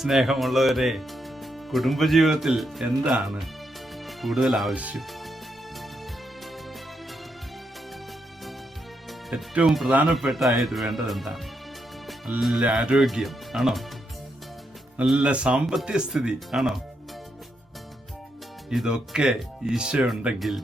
സ്നേഹമുള്ളവരെ കുടുംബജീവിതത്തിൽ എന്താണ് കൂടുതൽ ആവശ്യം? ഏറ്റവും പ്രധാനപ്പെട്ടായിട്ട് വേണ്ടത് എന്താണ് നല്ല ആരോഗ്യം ആണോ? നല്ല സാമ്പത്തിക സ്ഥിതി ആണോ? ഇതൊക്കെ ഈശോ ഉണ്ടെങ്കിൽ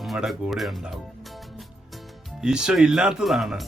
നമ്മുടെ കൂടെ ഉണ്ടാവും. ഈശോ ഇല്ലാത്തതാണ്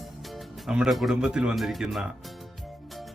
നമ്മുടെ കുടുംബത്തിൽ വന്നിരിക്കുന്ന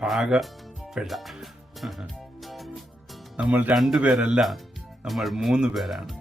പാകപ്പിഴ. നമ്മൾ രണ്ടു പേരല്ല നമ്മൾ മൂന്ന് പേരാണ്.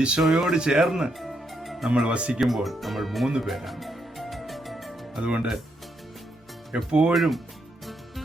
ഈശോയോട് ചേർന്ന് നമ്മൾ വസിക്കുമ്പോൾ നമ്മൾ മൂന്ന് പേരാണ്. അതുകൊണ്ട് എപ്പോഴും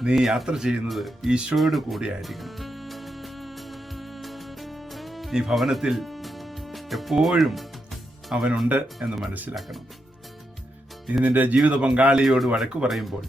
നീ യാത്ര ചെയ്യുന്നത് ഈശോയോട് കൂടിയായിരിക്കണം ഈ ഭവനത്തിൽ എപ്പോഴും അവനുണ്ട് എന്ന് മനസ്സിലാക്കണം. നീ നിന്റെ ജീവിത പങ്കാളിയോട് വഴക്ക് പറയുമ്പോൾ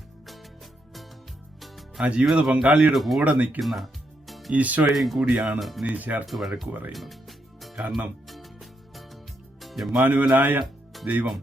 ആ ജീവിത പങ്കാളിയുടെ കൂടെ നിൽക്കുന്ന ഈശോയെയും കൂടിയാണ് നീ ചേർത്ത് വഴക്ക് പറയുന്നത്. കാരണം എമ്മാനുവലായ ദൈവം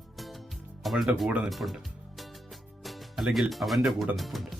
അവളുടെ കൂടെ നിൽപ്പുണ്ട് അല്ലെങ്കിൽ അവന്റെ കൂടെ നിൽപ്പുണ്ട്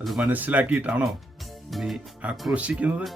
അത് മനസ്സിലാക്കിയിട്ടാണോ നീ ആക്രോശിക്കുന്നത്?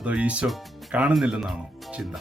അതോ ഈശോ കാണുന്നില്ലെന്നാണോ ചിന്ത?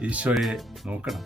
ഈശോയെ നോക്കണം.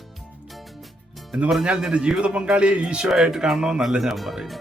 എന്ന് പറഞ്ഞാൽ നിന്റെ ജീവിത പങ്കാളിയെ ഈശോ ആയിട്ട് കാണണമെന്നല്ല ഞാൻ പറയുന്നു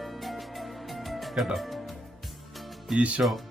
കേട്ടോ? ഈശോ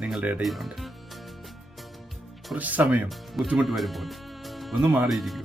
നിങ്ങളുടെ ഇടയിലുണ്ട്. കുറച്ച് സമയം ബുദ്ധിമുട്ട് വരുമ്പോൾ ഒന്ന് മാറിയിരിക്കൂ.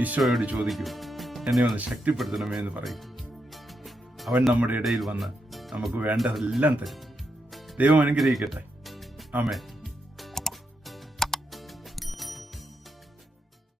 ഈശോയോട് ചോദിക്കൂ എന്നെ ഒന്ന് ശക്തിപ്പെടുത്തണമേ എന്ന് പറയും. അവൻ നമ്മുടെ ഇടയിൽ വന്ന് നമുക്ക് വേണ്ടതെല്ലാം തരും. ദൈവം അനുഗ്രഹിക്കട്ടെ. ആമേ